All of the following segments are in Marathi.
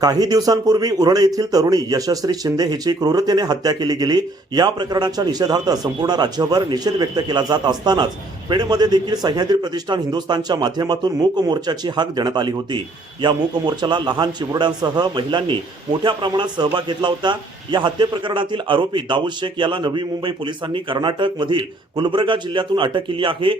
काही दिवसांपूर्वी उरण येथील तरुणी यशस्वी शिंदे हिची क्रूरतेने हत्या केली गेली. या प्रकरणाच्या निषेधार्थ संपूर्ण राज्यभर निषेध व्यक्त केला जात असतानाच पेणमध्ये देखील सह्याद्री प्रतिष्ठान हिंदुस्थानच्या माध्यमातून मूक मोर्चाची हाक देण्यात आली होती. या मूक मोर्चाला लहान चिमुरड्यांसह महिलांनी मोठ्या प्रमाणात सहभाग घेतला होता. या हत्ये प्रकरणातील आरोपी दाऊद शेख याला नवी मुंबई पोलिसांनी कर्नाटक मधील गुलबर्गा जिल्ह्यातून अटक केली आहे.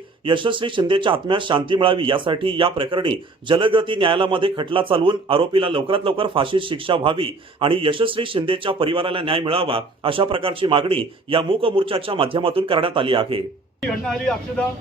यशस्वी शिंदेच्या आत्म्यास शांती मिळावी यासाठी या प्रकरणी जलदगती न्यायालयामध्ये खटला चालवून आरोपीला लवकरात लवकर फाशीत शिक्षा व्हावी आणि यशस्वी शिंदेच्या परिवाराला न्याय मिळावा अशा प्रकारची मागणी या मूक मोर्चाच्या माध्यमातून करण्यात आली आहे. घटना आली अक्षदा.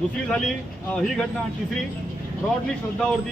दुसरी झाली ही घटना तिसरी. ब्रॉडली श्रद्धावरती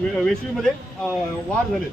वेशवीमध्ये वार झाले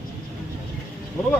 बरोबर?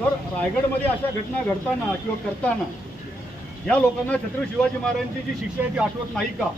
तर रायगडमध्ये अशा घटना घडताना किंवा करताना या लोकांना छत्रपती शिवाजी महाराजांची जी शिक्षा आहे ती आठवत नाही का?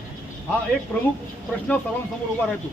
हा एक प्रमुख प्रश्न सर्वांसमोर उभा राहतो.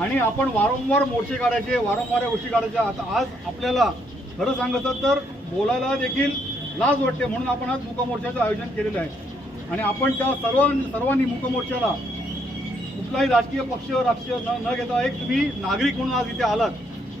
आणि आपण वारंवार मोर्चे काढायचे वारंवार या गोष्टी काढायच्या. आता आज आपल्याला खरं सांगायचं तर बोलायला देखील लाज वाटते म्हणून आपण आज मुकमोर्चाचं आयोजन केलेलं आहे. आणि आपण त्या सर्व सर्वांनी मुकमोर्चाला कुठलाही राजकीय पक्ष राजकीय न न घेता एक तुम्ही नागरिक म्हणून आज इथे आलात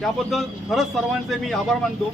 त्याबद्दल खरंच सर्वांचे मी आभार मानतो.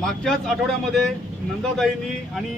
मागच्याच आठवड्यामध्ये नंदाताईंनी आणि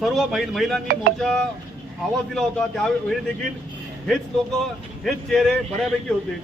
सर्व महिलांनी मोर्चा आवाज दिला होता. त्यावेळी देखील हेच लोक हेच चेहरे बऱ्यापैकी होते.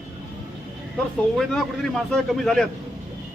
तर संवेदना कुठेतरी माणसाला कमी झाल्यात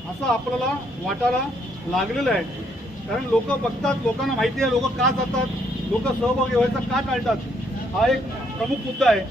असं आपल्याला वाटायला लागलेलं आहे. कारण लोक बघतात लोकांना माहिती आहे लोक का जातात लोक सहभागी व्हायचा का टाळतात हा एक प्रमुख मुद्दा आहे.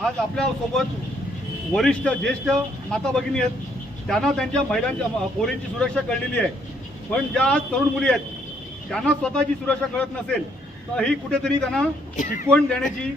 आज आपल्यासोबत वरिष्ठ ज्येष्ठ माता भगिनी आहेत. त्यांना त्यांच्या महिलांच्या म- पोरींची सुरक्षा कळलेली आहे. पण ज्या आज तरुण मुली आहेत त्यांना स्वतःची सुरक्षा कळत नसेल तर ही कुठेतरी त्यांना शिकवण देण्याची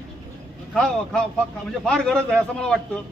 खा खा फा खा- म्हणजे फार गरज आहे असं मला वाटतं.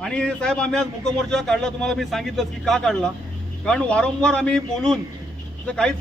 आणि साहेब आम्ही आज मुकमोर्चा काढला तुम्हाला मी सांगितलंच की का काढला. कारण वारंवार आम्ही बोलून जर काहीच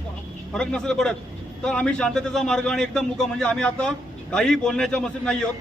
फरक नसेल पडत तर आम्ही शांततेचा मार्ग आणि एकदम मुक म्हणजे आम्ही आता काही बोलण्याच्या मशीन नाही आहोत.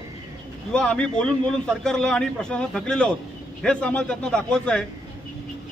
किंवा आम्ही बोलून बोलून सरकारला आणि प्रशासनाला थकलेलो आहोत. हेच आम्हाला त्यातनं दाखवायचं आहे.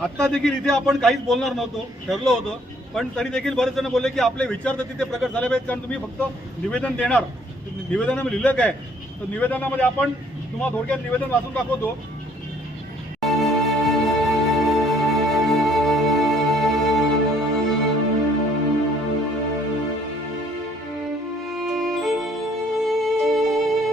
आत्ता देखील इथे आपण काहीच बोलणार नव्हतो ठरलं होतं. पण तरी देखील बरेच जण बोलले की आपले विचार तर तिथे प्रकट झाले पाहिजेत कारण तुम्ही फक्त निवेदन देणार. निवेदन लिहिलं काय? तर निवेदनामध्ये आपण तुम्हाला थोडक्यात निवेदन वाचून दाखवतो.